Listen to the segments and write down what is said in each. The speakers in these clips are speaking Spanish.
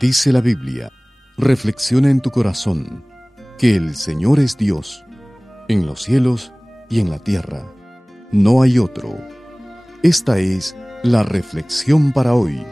Dice la Biblia, reflexiona en tu corazón que el Señor es Dios, en los cielos y en la tierra. No hay otro. Esta es la reflexión para hoy.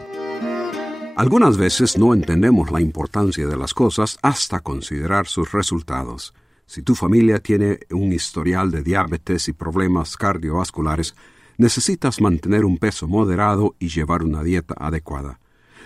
Algunas veces no entendemos la importancia de las cosas hasta considerar sus resultados. Si tu familia tiene un historial de diabetes y problemas cardiovasculares, necesitas mantener un peso moderado y llevar una dieta adecuada.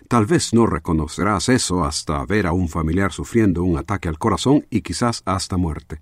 Tal vez no reconocerás eso hasta ver a un familiar sufriendo un ataque al corazón y quizás hasta muerte.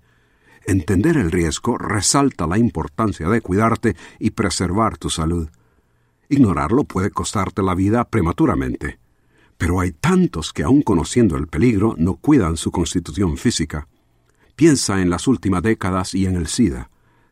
Entender el riesgo resalta la importancia de cuidarte y preservar tu salud. Ignorarlo puede costarte la vida prematuramente. Pero hay tantos que aun conociendo el peligro no cuidan su constitución física. Piensa en las últimas décadas y en el SIDA.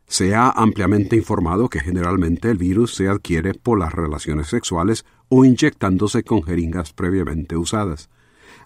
Se ha ampliamente informado que generalmente el virus se adquiere por las relaciones sexuales o inyectándose con jeringas previamente usadas.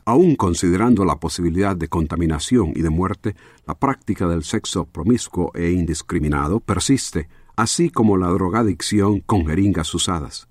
Aun considerando la posibilidad de contaminación y de muerte, la práctica del sexo promiscuo e indiscriminado persiste, así como la drogadicción con jeringas usadas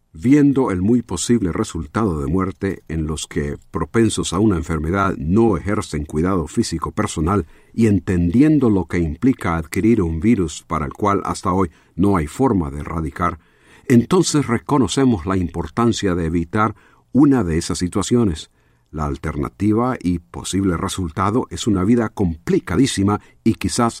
viendo el muy posible resultado de muerte en los que, propensos a una enfermedad, no ejercen cuidado físico personal y entendiendo lo que implica adquirir un virus para el cual hasta hoy no hay forma de erradicar, entonces reconocemos la importancia de evitar una de esas situaciones. La alternativa y posible resultado es una vida complicadísima y quizás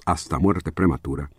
hasta muerte prematura.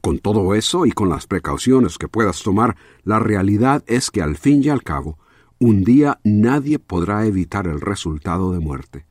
Con todo eso y con las precauciones que puedas tomar, la realidad es que al fin y al cabo, un día nadie podrá evitar el resultado de muerte.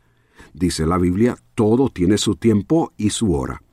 Dice la Biblia, todo tiene su tiempo y su hora.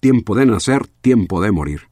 Tiempo de nacer, tiempo de morir.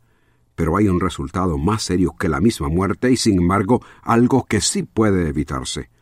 Pero hay un resultado más serio que la misma muerte y sin embargo algo que sí puede evitarse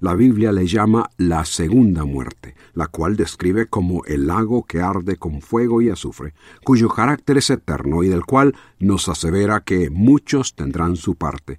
la Biblia le llama la segunda muerte, la cual describe como el lago que arde con fuego y azufre, cuyo carácter es eterno y del cual nos asevera que muchos tendrán su parte.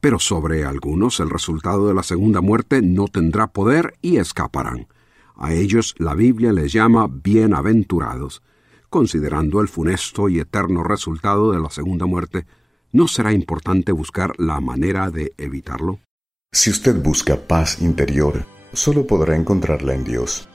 Pero sobre algunos el resultado de la segunda muerte no tendrá poder y escaparán. A ellos la Biblia les llama bienaventurados. Considerando el funesto y eterno resultado de la segunda muerte, ¿no será importante buscar la manera de evitarlo? Si usted busca paz interior, solo podrá encontrarla en Dios.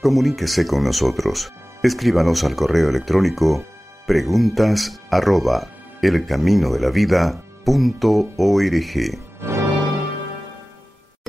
Comuníquese con nosotros. Escríbanos al correo electrónico preguntas arroba elcaminodelavida.org.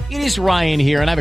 It is Ryan here and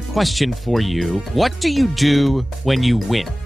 I?